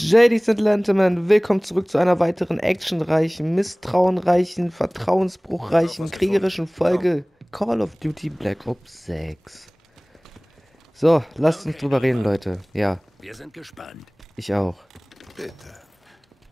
Ladies and Gentlemen, willkommen zurück zu einer weiteren actionreichen, misstrauenreichen, vertrauensbruchreichen, kriegerischen Folge Call of Duty Black Ops 6. So, lasst uns drüber reden, Leute. Ja, Wir sind gespannt. ich auch. Bitte.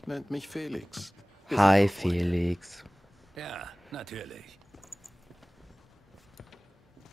Nennt mich Felix. Hi, Felix. Ja, natürlich.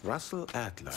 Russell Adler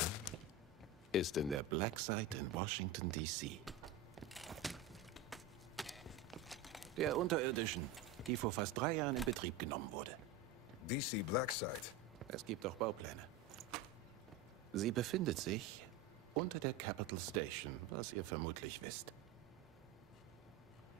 ist in der Black Site in Washington, D.C. Der Unterirdischen, die vor fast drei Jahren in Betrieb genommen wurde. DC Blackside. Es gibt auch Baupläne. Sie befindet sich unter der Capital Station, was ihr vermutlich wisst.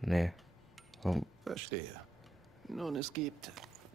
Nee. Warum? Verstehe. Nun, es gibt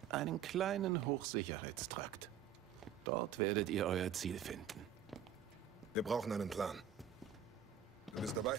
einen kleinen Hochsicherheitstrakt. Dort werdet ihr euer Ziel finden. Wir brauchen einen Plan. Du bist dabei?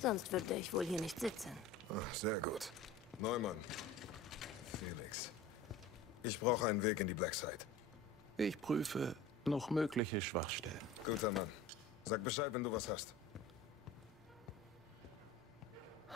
Sonst würde ich wohl hier nicht sitzen. Ah, sehr gut. Neumann. Felix. Ich brauche einen Weg in die Blackside. Ich prüfe noch mögliche Schwachstellen. Guter Mann. Sag Bescheid, wenn du was hast.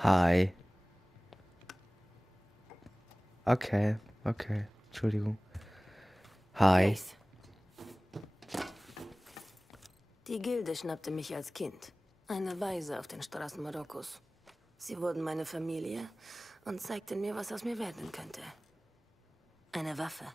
Hi. Okay, okay. Entschuldigung. Hi. Ace. Die Gilde schnappte mich als Kind. Eine Weise auf den Straßen Marokkos. Sie wurden meine Familie und zeigten mir, was aus mir werden könnte. Eine Waffe.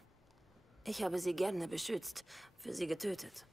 Ich habe sie gerne beschützt, für sie getötet.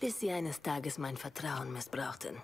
Bis sie eines Tages mein Vertrauen missbrauchten.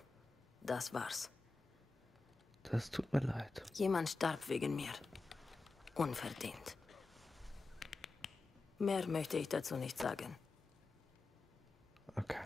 Das war's. Das tut mir leid. Jemand starb wegen mir. Unverdient. Mehr möchte ich dazu nicht sagen. Okay.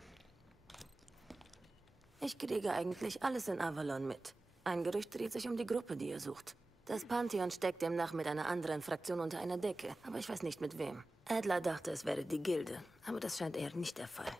Ich kriege eigentlich alles in Avalon mit. Ein Gerücht dreht sich um die Gruppe, die ihr sucht. Das Pantheon steckt demnach mit einer anderen Fraktion unter einer Decke, aber ich weiß nicht mit wem. Adler dachte, es wäre die Gilde, aber das scheint eher nicht der Fall.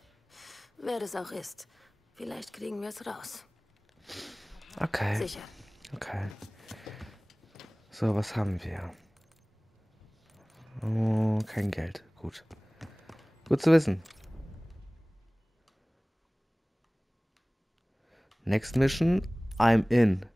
Wer es auch ist, vielleicht kriegen wir es raus. Okay. Sicher. Okay. So, was haben wir? Oh, kein Geld. Gut. Gut zu wissen. Next Mission. I'm in.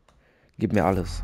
Gib mir alles.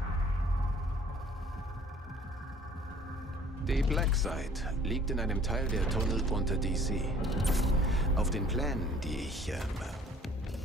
Die Black Site liegt in einem Teil der Tunnel unter DC. Auf den Plänen, die ich ähm,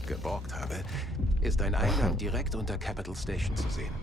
geborgt habe, ist ein Eingang direkt unter Capital Station zu sehen.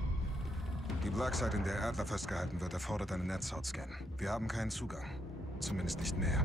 Die Blackside, in der Adler festgehalten wird, erfordert einen Netzhautscan. Wir haben keinen Zugang. Zumindest nicht mehr.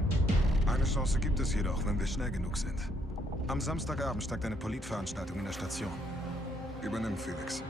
Eine Chance gibt es jedoch, wenn wir schnell genug sind. Am Samstagabend steigt eine Politveranstaltung in der Station. Übernimm Felix.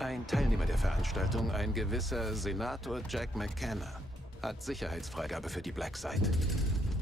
Ein Teilnehmer der Veranstaltung, ein gewisser Senator Jack McKenna, hat Sicherheitsfreigabe für die Black Site.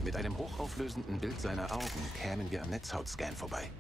Mit einem hochauflösenden Bild seiner Augen kämen wir am Netzhautscan vorbei.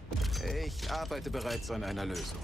Ich arbeite bereits an einer Lösung.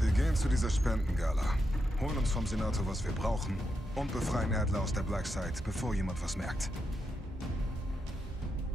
Wir gehen zu dieser Spendengala, holen uns vom Senator, was wir brauchen und befreien Adler aus der Blackside, bevor jemand was merkt.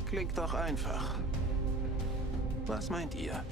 Klingt doch einfach. Was meint ihr?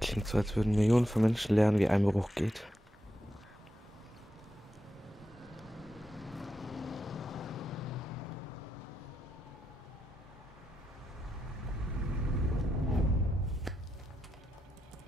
Klingt so, als würden Millionen von Menschen lernen, wie Einbruch geht.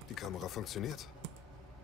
Die Kamera funktioniert.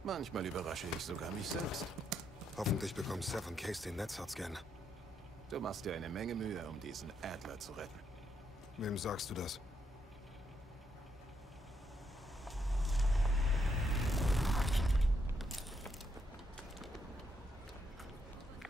Manchmal überrasche ich sogar mich selbst. Hoffentlich bekommt Seth und Case den Netzhautscan. Du machst dir eine Menge Mühe, um diesen Adler zu retten. Wem sagst du das?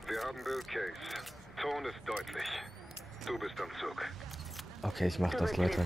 Wir haben Bill Case. Ton ist deutlich. Du bist am Zug. Okay, ich mach das, Leute.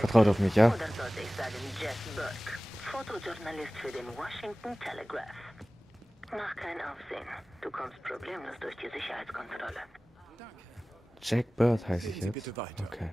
Vertraut auf mich, ja? Oder sollte ich sagen Jeff Burke, Fotojournalist für den Washington Telegraph. Mach kein Aufsehen. Du kommst problemlos durch die Sicherheitskontrolle. Jack Bird heiße ich jetzt. bitte weiter. Okay.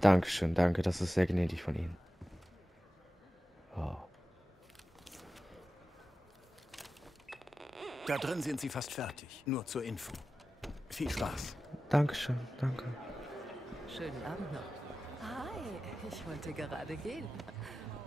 Dankeschön, danke. Das ist sehr gnädig von Ihnen. Wow. Da drin sind sie fast fertig. Nur zur Info. Viel Spaß. Dankeschön, danke. Schönen Abend noch. Hi, ich wollte gerade gehen.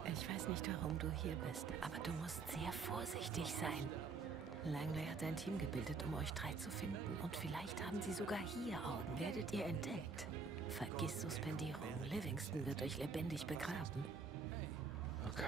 Ich weiß nicht, warum du hier bist, aber du musst sehr vorsichtig sein. Langley hat ein Team gebildet, um euch drei zu finden. Und vielleicht haben sie sogar hier Augen. Werdet ihr entdeckt? Vergiss Suspendierung. Living Langston wird euch lebendig begraben. Okay,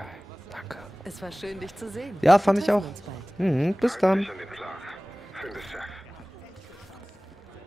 danke. Es war schön, dich zu sehen. Ja, fand Wir ich auch. treffen uns bald. Mhm, bis dann.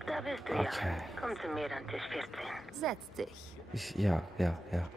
Da bist du Okay. ja. Komm zu mir an Tisch 14. Setz dich. Ich, ja, ja, ja.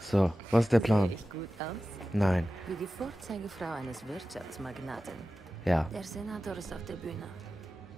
So, was ist der Plan? Sehe ich gut aus? Nein. Wie die Vorzeigefrau eines Wirtschaftsmagnaten. Ja, Der Senator ist auf der Bühne.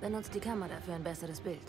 Benutzt die Kamera für ein besseres Bild.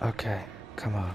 okay. Kamera.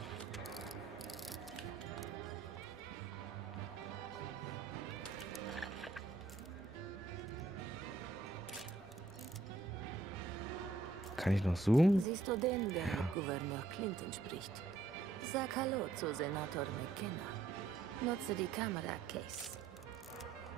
Kann ich noch zoomen? Siehst du den, der mit Gouverneur Clinton spricht? Sag Hallo zu Senator McKenna. Nutze die Kamera, Case.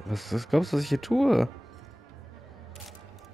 Was, was glaubst du, was ich hier tue?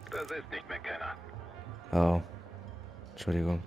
Das ist nicht McKenna. Oh. Entschuldigung.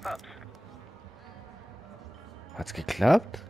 Ups. Hat's geklappt?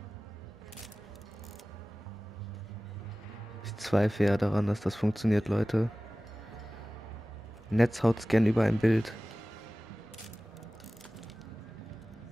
Ich zweifle ja daran, dass das funktioniert, Leute. Netzhautscan über ein Bild.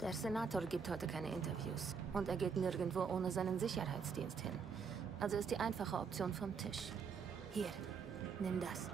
Der Senator gibt heute keine Interviews. Und er geht nirgendwo ohne seinen Sicherheitsdienst hin. Also ist die einfache Option vom Tisch. Hier, nimm das.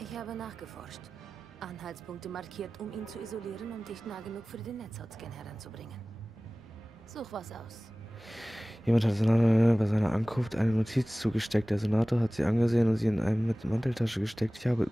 Ich habe nachgeforscht. Anhaltspunkte markiert, um ihn zu isolieren und dicht nah genug für den Netzhautscan heranzubringen. Such was aus. Jemand hat Senator bei seiner Ankunft eine Notiz zugesteckt. Der Senator hat sie angesehen und sie in eine mit Manteltasche gesteckt. Ich habe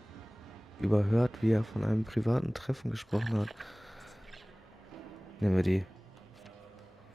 überhört, wie er von einem privaten Treffen gesprochen hat. Nehmen wir die.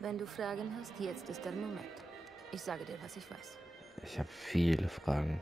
Wenn du Fragen hast, jetzt ist der Moment. Ich sage dir, was ich weiß. Ich habe viele Fragen.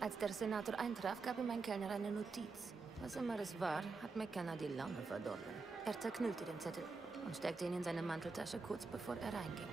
Als der Senator eintraf, gab ihm ein Kellner eine Notiz. Was immer es war, hat McKenna die Laune verdorben. Er zerknüllte den Zettel und steckte ihn in seine Manteltasche kurz bevor er reinging.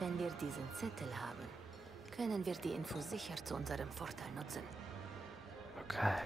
Wenn wir diesen Zettel haben, können wir die Info sicher zu unserem Vorteil nutzen. Okay.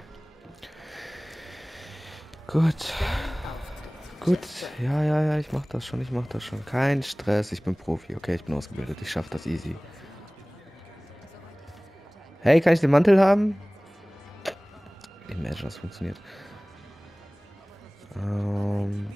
Gut. Gut. Ja, ja, ja, ich mach das schon, ich mach das schon. Kein Stress, ich bin Profi. Okay, ich bin ausgebildet, ich schaff das easy. Hey, kann ich den Mantel haben? Imagine, das funktioniert. Ähm,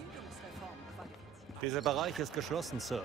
Dieser Bereich ist geschlossen, Sir.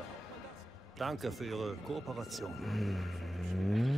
Danke für Ihre Kooperation. ich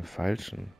im Falschen.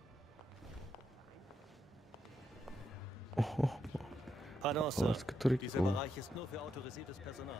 Pardon, Oh, Sir. das gedrückt. Dieser Oh. Bereich ist nur für autorisiertes Personal.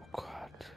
Oh Gott.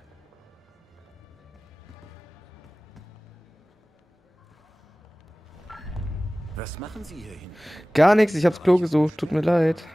Was machen Sie hier hin? Gar nichts, ich hab's Klo gesucht, tut mir leid.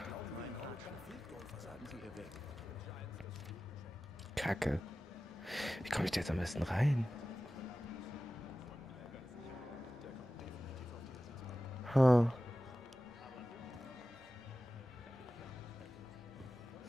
Kacke. Wie komme ich jetzt am besten rein? Ha.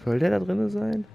Soll der da drinne sein?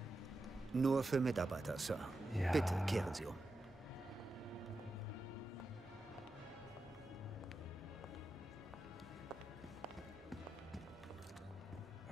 Nur für Mitarbeiter, Sir. Ja. Bitte kehren Sie um.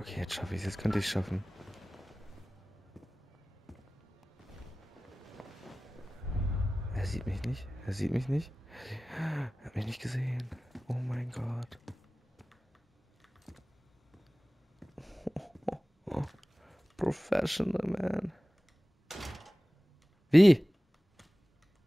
Okay, jetzt schaffe ich es. Jetzt könnte ich es schaffen. Er sieht mich nicht. Er sieht mich nicht. Er hat mich nicht gesehen. Oh mein Gott. Professional, man. Wie?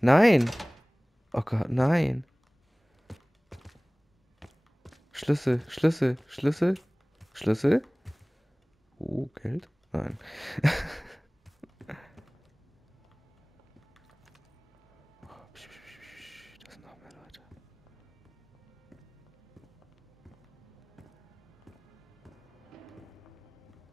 Nein. Oh Gott, nein. Schlüssel, Schlüssel, Schlüssel, Schlüssel. Oh, Geld? Nein.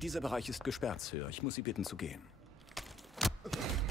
Dieser Bereich ist gesperrt, Sir. Ich muss Sie bitten zu gehen.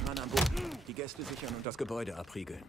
Mann am Boden. Die Gäste sichern und das Gebäude abriegeln.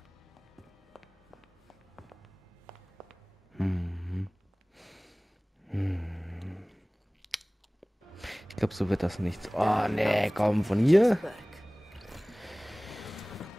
Ich glaube, so wird das nichts. Oh, nee, komm, von hier?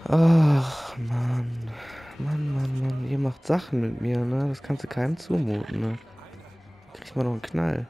Ach, Mann. macht Sachen mit mir, ne? Das kannst du keinem zumuten, ne? Kriegt man noch einen Knall.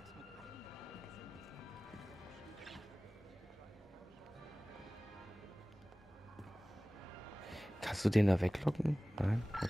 Kannst du den da weglocken? Nein? Okay.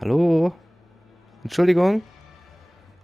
Hallo? Entschuldigung?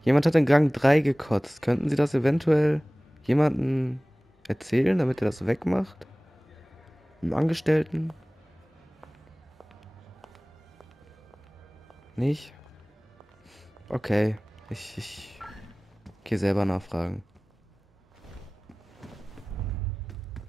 Jemand hat in Gang 3 gekotzt. Könnten Sie das eventuell jemandem erzählen, damit er das wegmacht? Einem Angestellten? Nicht? Okay. Ich, ich gehe selber nachfragen.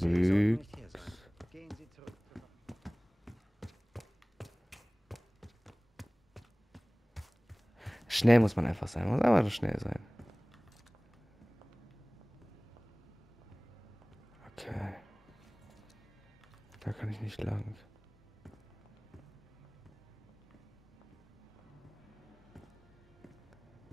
Nix. Schnell muss man einfach sein. Man muss nur schnell sein. Okay. Da kann ich nicht lang.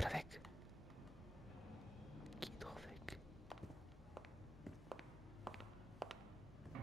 Da weg. Geh doch weg.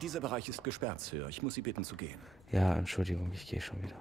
Dieser Bereich ist gesperrt, Sir. Ich muss Sie bitten zu gehen. Ja, Entschuldigung, ich gehe schon wieder.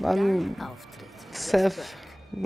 Mann. Seth,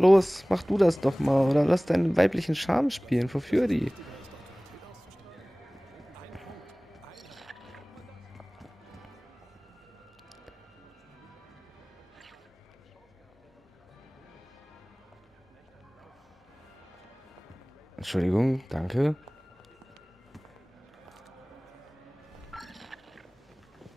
los, mach du das doch mal. Oder lass deinen weiblichen Charme spielen. Verführ die. Entschuldigung, danke.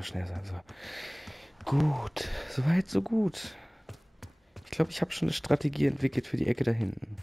Nur schnell sein. So. Gut, soweit, so gut. Ich glaube, ich habe schon eine Strategie entwickelt für die Ecke da hinten.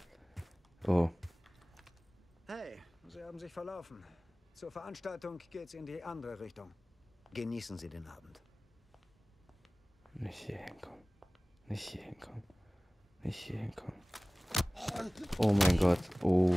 Oh, Hey, Sie haben sich verlaufen. Zur Veranstaltung geht's in die andere Richtung. Genießen Sie den Abend. nicht hier hinkommen. Nicht hier hinkommen. Nicht hier hinkommen. Oh mein Gott. Oh.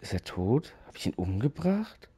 Ist er tot? Habe ich ihn umgebracht?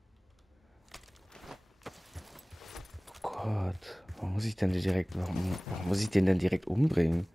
Oh Gott. Warum muss ich denn den direkt. Warum, warum muss ich den denn direkt umbringen?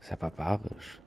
Ist ja barbarisch.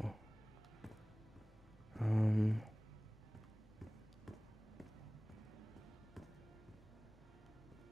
Oh. Ähm.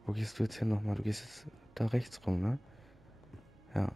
Wo gehst du jetzt hin nochmal? Du gehst jetzt da rechts rum, ne? Ja.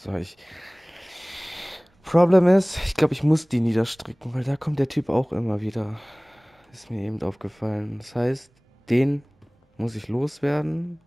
So, ich. Problem ist, ich glaube, ich muss die niederstricken, weil da kommt der Typ auch immer wieder. Ist mir eben aufgefallen. Das heißt, den muss ich loswerden.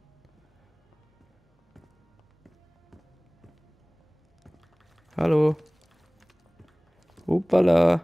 Hallo. Hoppala.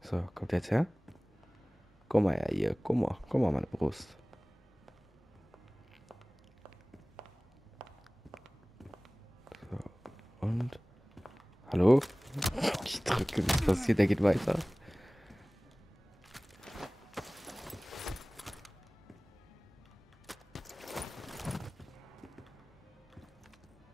So, kommt der jetzt her? Komm mal her hier. Komm mal. Komm mal, meine Brust. So, und. Hallo? Ich drücke, was passiert? Der geht weiter.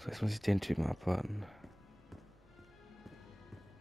So, jetzt muss ich den Typen abwarten.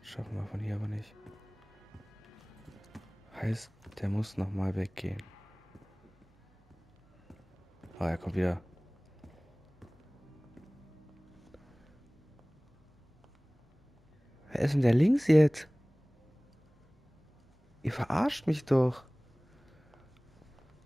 Schaffen wir von hier aber nicht. Heißt, der muss noch mal weggehen. Oh, er kommt wieder. Wer ist denn der links jetzt? Ihr verarscht mich doch.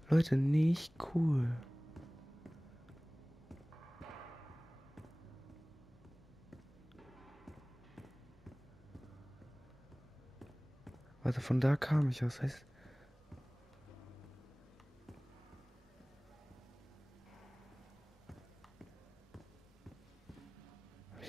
Leute, nicht cool. Warte, von da kam ich aus. Heißt.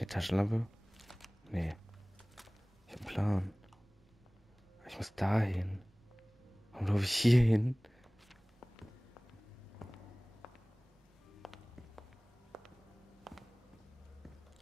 Taschenlampe? Nee. Plan. Ich muss dahin. Warum laufe ich hier hin?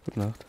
Gute Nacht.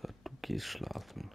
So, du gehst schlafen.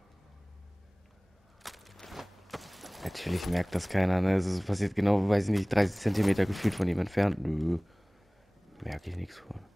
Natürlich merkt das keiner, ne? Es passiert genau, weiß ich nicht, 30 Zentimeter gefühlt von ihm entfernt. Nö. Merke ich nichts von.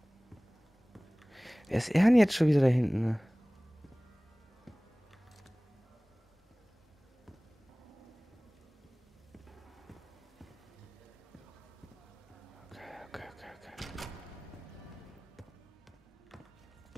Wer ist er denn jetzt schon wieder da hinten? Ne? Okay, okay, okay, okay.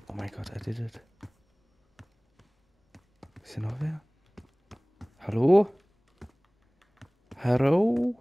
Oh mein Gott, I did it. Ist hier noch wer? Hallo? Hallo?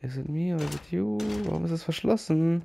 Is it me or is it you? Warum ist es verschlossen?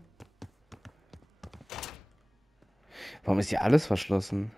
Warum ist hier alles verschlossen?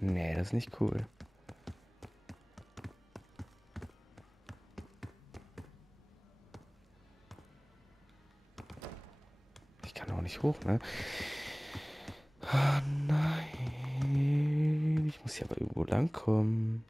Nee, das ist nicht cool. Ich kann auch nicht hoch, ne? Oh nein. Ich muss hier aber irgendwo langkommen.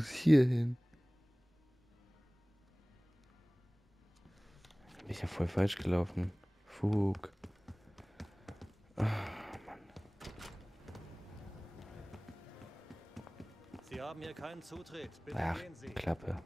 Muss hier hin. Bin ich ja voll falsch gelaufen. Fug. Mann. Sie haben hier keinen Zutritt. Bitte Ach, gehen Sie. Klappe.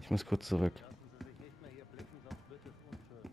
Ich muss kurz zurück. Lassen Sie sich nicht mehr hier blicken, sonst wird es unschön.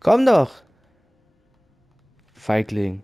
Komm doch! Feigling.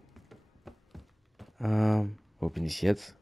Ähm, wo bin ich jetzt?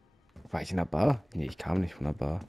War ich in der Bar? Nee, ich kam nicht von der Bar.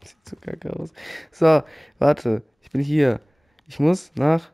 Sieht so kacke aus. So, warte. Ich bin hier. Ich muss nach.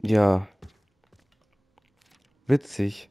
Ja. Witzig.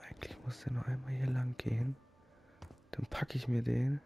Eigentlich muss der noch einmal hier lang gehen. Dann packe ich mir den.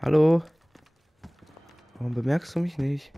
Hallo? Warum bemerkst du mich nicht?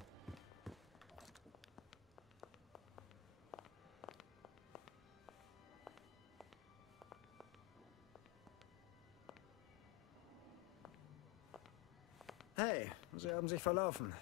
Hey, Sie haben sich verlaufen.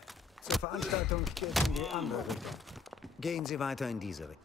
Zur Veranstaltung geht in die andere. Gehen Sie weiter in diese Richtung.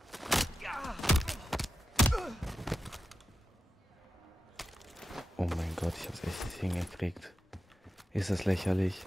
Oh mein Gott, ich hab's echt nicht hingekriegt. Ist das lächerlich.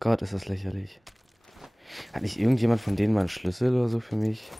Gott, ist das lächerlich. Hat nicht irgendjemand von denen mal einen Schlüssel oder so für mich?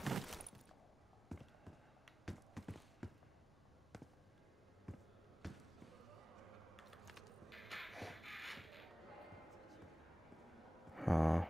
Ah.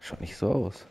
Schaut nicht so aus.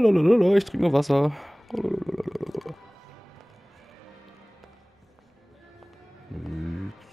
Lalalala, ich trinke nur Wasser.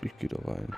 Ich gehe da rein.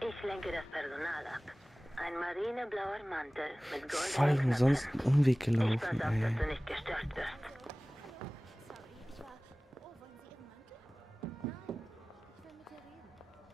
Ich lenke das Personal ab. Ein marineblauer Mantel mit Gold. Voll umsonst einen Umweg gelaufen. Ich pass auf, dass du nicht gestört wirst.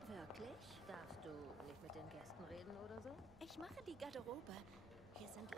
Wirklich? Darfst du nicht mit den Gästen reden oder so? Ich mache die Garderobe.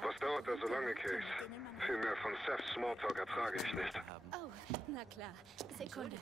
Was dauert da so lange, Case? Viel mehr von Seths Smalltalk ertrage ich nicht. Oh, na klar. Sekunde.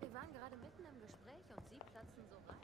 Wir waren gerade mitten im Gespräch und Sie platzen so rein.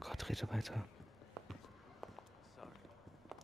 Gott, rede weiter.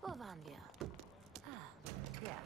Wo waren wir? Ah, ja.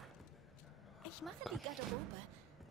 Ich mache die Garderobe.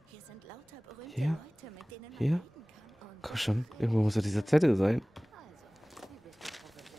Hier sind lauter berühmte Hier? Leute, mit denen man Hier? reden kann. Komm schon, irgendwo muss ja dieser Zettel sein.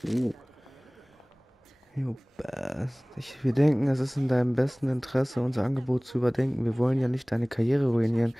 Oh. Jo, Bass. Ich, wir denken, es ist in deinem besten Interesse, unser Angebot zu überdenken. Wir wollen ja nicht deine Karriere ruinieren.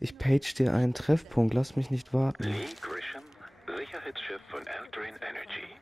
Ich page dir einen Treffpunkt, lass mich nicht warten. Lee Grisham, Sicherheitschef von Aldrin Energy.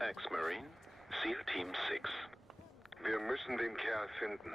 Ex-Marine, SEAL Team 6. Wir müssen den Kerl finden.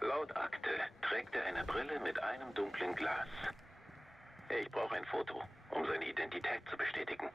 Laut Akte trägt er eine Brille mit einem dunklen Glas. Ich brauche ein Foto, um seine Identität zu bestätigen.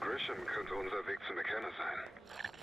Grisham könnte unser Weg zu McKenna sein.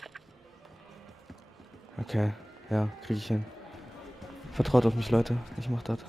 Okay, ja, krieg ich hin. Vertraut auf mich, Leute. Ich mach das.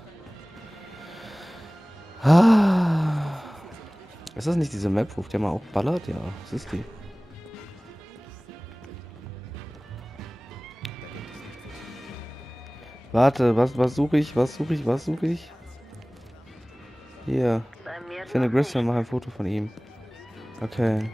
Ah. Ist das nicht diese Map, ruft der mal auch ballert? Ja, das ist die. Warte, was, was suche ich? Was suche ich? Was suche ich? Hier. Ich finde Grissom, mach ein Foto von ihm. Okay.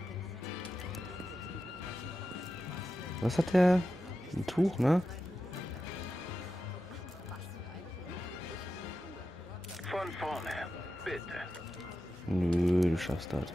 Was hat der? Ein Tuch, ne? Von vorne, bitte. Nö, du schaffst das.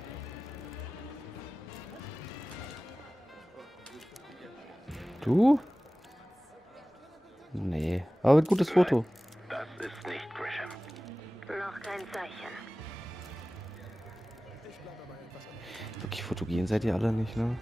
Du? Nee, aber ein gutes Foto. Das ist nicht Grisham. Noch kein Zeichen. Wirklich fotogen seid ihr alle nicht, ne?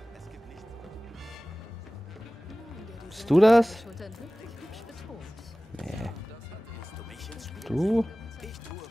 Bist du das? Nee. Du?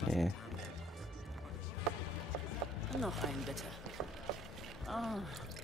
Nee. Noch einen bitte. Ah,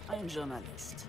ein Journalist.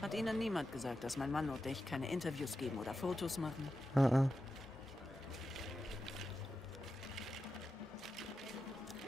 Hat Ihnen niemand gesagt, dass mein Mann und ich keine Interviews geben oder Fotos machen? Ah, ah.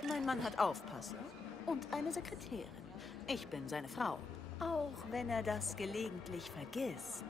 Mein Mann hat Aufpasser und eine Sekretärin. Ich bin seine Frau. Auch wenn er das gelegentlich vergisst.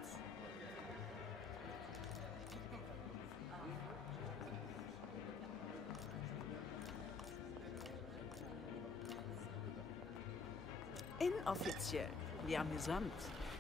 Inoffiziell, wie amüsant.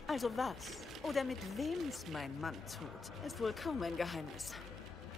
Also was oder mit wem es mein Mann tut, ist wohl kaum ein Geheimnis.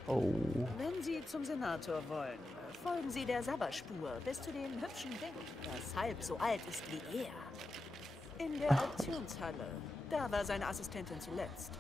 Oh. Wenn Sie zum Senator wollen, folgen Sie der Sabberspur bis zu dem hübschen Ding, das halb so alt ist wie er. In der Auktionshalle. Da war seine Assistentin zuletzt.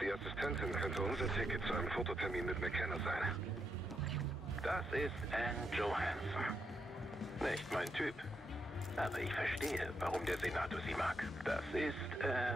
Die Assistentin könnte unser Ticket zu einem Fototermin mit McKenna sein. Das ist Anne Johansson. Nicht mein Typ. Aber ich verstehe, warum der Senator sie mag. Das ist, äh,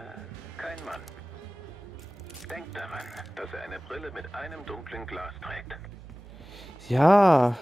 kein Mann. Denkt daran, dass er eine Brille mit einem dunklen Glas trägt. Ja.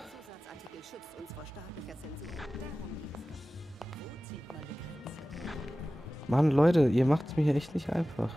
Mann, Leute, ihr macht's mir hier echt nicht einfach.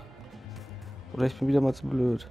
Oder ich bin wieder mal zu blöd.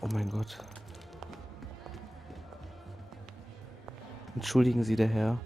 Oh mein Gott. Entschuldigen Sie, der Herr.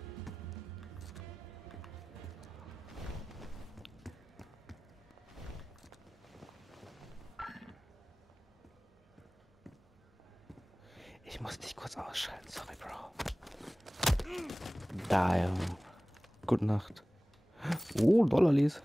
Damn. Gute Nacht. Oh, Dollarlies.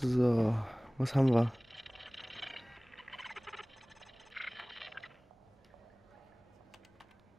So, was haben wir?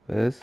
Was?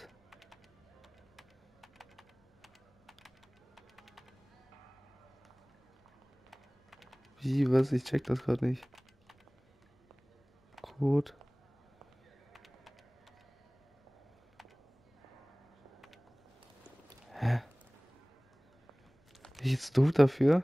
Wie, was? Ich check das gerade nicht. Code. Ich jetzt doof dafür?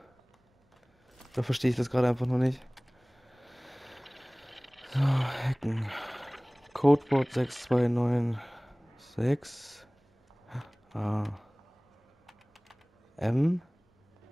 Da verstehe ich das gerade einfach noch nicht. So, hacken. Codewort 6296. Ah. M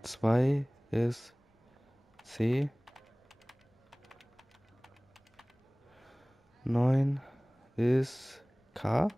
2 ist C 9 ist K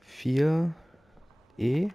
4 E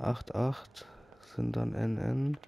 8, 8 sind dann NN.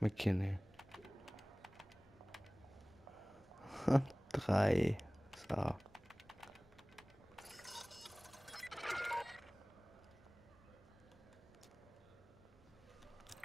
McKinney. 3. So.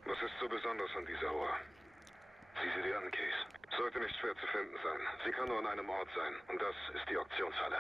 Was ist so besonders an dieser Uhr? Sieh sie dir an, Case. Sollte nicht schwer zu finden sein. Sie kann nur an einem Ort sein. Und das ist die Auktionshalle.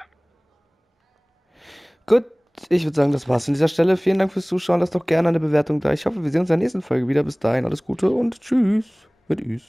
Gut, ich würde sagen, das war's an dieser Stelle. Vielen Dank fürs Zuschauen. Lasst doch gerne eine Bewertung da. Ich hoffe, wir sehen uns in der nächsten Folge wieder. Bis dahin, alles Gute und tschüss. Mit Üs.